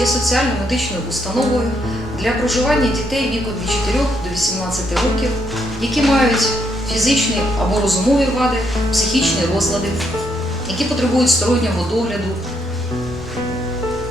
є соціально-медичною установою для проживання дітей віком від 4 до 18 років, які мають фізичні або розумові вади, психічні розлади, які потребують стороннього догляду,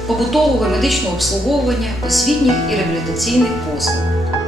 побутового медичного обслуговування, освітніх і реабілітаційних послуг.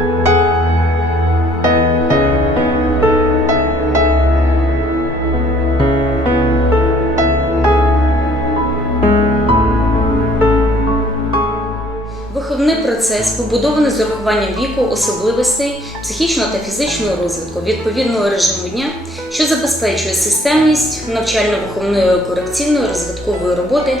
Виховний процес побудований з урахуванням віку, особливостей психічного та фізичного розвитку відповідного режиму дня, що забезпечує системність навчально-виховної корекційної розвиткової роботи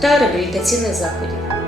та реабілітаційних заходів.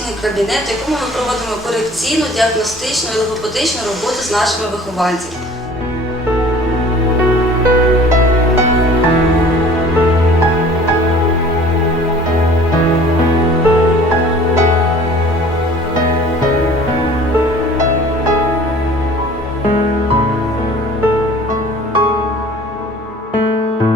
Наш кабінет, в якому ми проводимо корекційну, діагностичну і логопедичну роботу з нашими вихованцями.